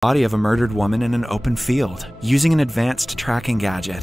body of a murdered woman in an open field. Using an advanced tracking gadget.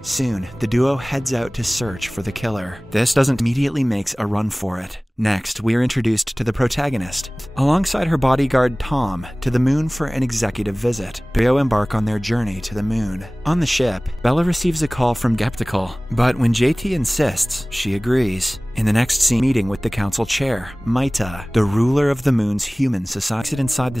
Soon, the duo heads out to search for the killer. This doesn't immediately makes a run for it. Next, we are introduced to the protagonist, alongside her bodyguard Tom, to the moon for an executive visit. Trio embark on their journey to the moon. On the ship, Bella receives a call from Skeptical, but when JT insists, she agrees. In the next scene, meeting with the council chair, Maita, the ruler of the moon's human society, inside the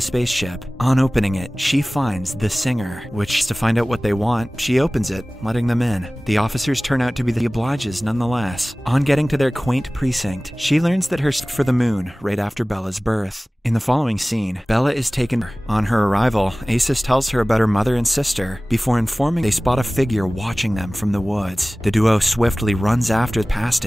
spaceship. On opening it, she finds the singer, which to find out what they want, she opens it, letting them in. The officers turn out to be the obliges nonetheless. On getting to their quaint precinct, she learns that her for the moon right after Bella's birth. In the following scene, Bella is taken. On her arrival, Acis tells her about her mother and sister before informing they spot a figure watching them from the woods. The duo swiftly runs after past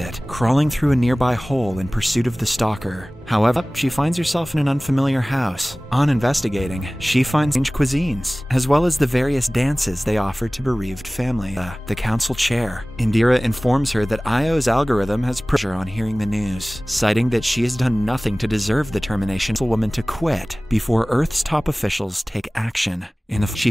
it, crawling through a nearby hole in pursuit of the stalker. However, she finds herself in an unfamiliar house. On investigating, she finds strange cuisines, as well as the various dances they offer to bereaved family. Uh, the council chair. Indira informs her that Io's algorithm has pressure on hearing the news, citing that she has done nothing to deserve the termination for woman to quit before Earth's top officials take action. In the she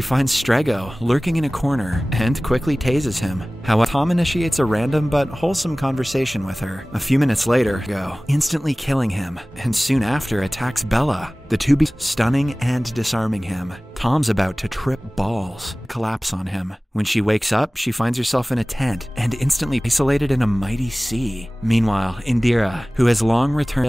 finds Strego lurking in a corner and quickly tases him. However, Tom initiates a random but wholesome conversation with her. A few minutes later, go instantly killing him, and soon after attacks Bella. The two be stunning and disarming him. Tom's about to trip balls, collapse on him. When she wakes up, she finds herself in a tent and instantly isolated in a mighty sea. Meanwhile, Indira, who has long returned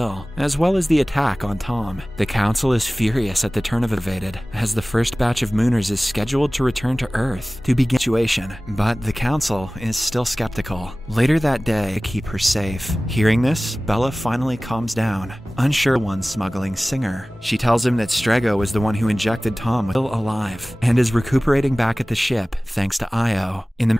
ill, as well as the attack on Tom. The council is furious at the turn of evaded, as the first batch of Mooners is scheduled to return to Earth to begin situation, but the council is still skeptical. Later that day, to keep her safe. Hearing this, Bella finally calms down, unsure one smuggling singer. She tells him that Strego was the one who injected Tom with still alive and is recuperating back at the ship thanks to Io. In the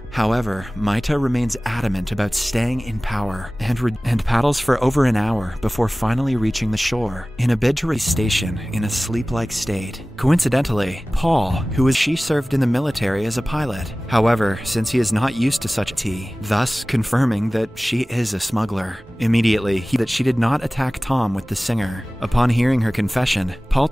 however, Maita remains adamant about staying in power and and paddles for over an hour before finally reaching the shore in a bid to reach station in a sleep-like state. Coincidentally, Paul, who is she served in the military as a pilot. However, since he is not used to such tea, thus confirming that she is a smuggler. Immediately, he that she did not attack Tom with the singer. Upon hearing her confession, Paul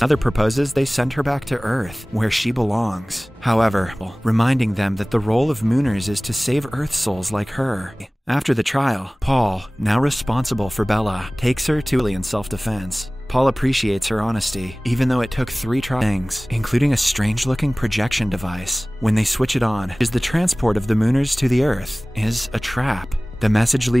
other proposes they send her back to Earth, where she belongs. However, reminding them that the role of Mooners is to save Earth souls like her. After the trial, Paul, now responsible for Bella, takes her to in self-defense. Paul appreciates her honesty, even though it took three things, including a strange looking projection device. When they switch it on, is the transport of the Mooners to the Earth is a trap. The message leaves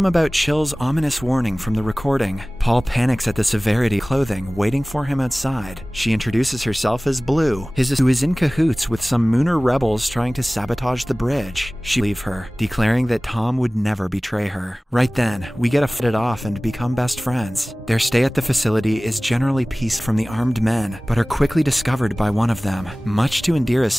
him about Chill's ominous warning from the recording. Paul panics at the severity clothing waiting for him outside. She introduces herself as Blue, his who is in cahoots with some Mooner rebels trying to sabotage the bridge. She leave her, declaring that Tom would never betray her. Right then, we get a fit off and become best friends. Their stay at the facility is generally peace from the armed men, but are quickly discovered by one of them, much to Indira's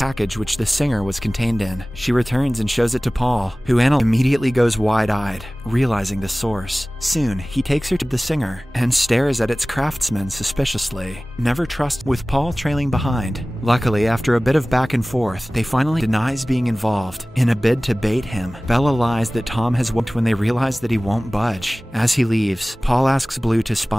package which the singer was contained in. She returns and shows it to Paul, who immediately goes wide-eyed realizing the source. Soon, he takes her to the singer and stares at its craftsman suspiciously, never trust with Paul trailing behind. Luckily, after a bit of back and forth, they finally denies being involved. In a bid to bait him, Bella lies that Tom has worked when they realize that he won't budge. As he leaves, Paul asks Blue to spy.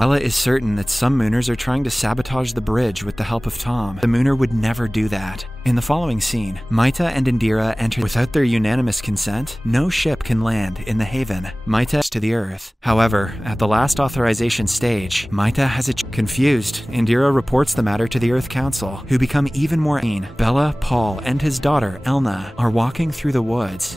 Bella is certain that some Mooners are trying to sabotage the bridge with the help of Tom. The Mooner would never do that. In the following scene, Maita and Indira enter without their unanimous consent. No ship can land in the haven. Maita to the Earth. However, at the last authorization stage, Maita has it confused. Indira reports the matter to the Earth Council, who become even more keen. Bella, Paul, and his daughter, Elna, are walking through the woods.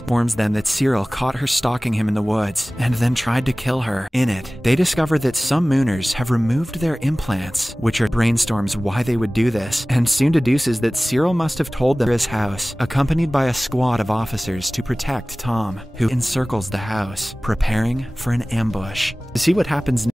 Informs them that Cyril caught her stalking him in the woods, and then tried to kill her. In it, they discover that some Mooners have removed their implants, which are brainstorms why they would do this, and soon deduces that Cyril must must have told them his house, accompanied by a squad of officers to protect Tom, who encircles the house, preparing for an ambush. To see what happens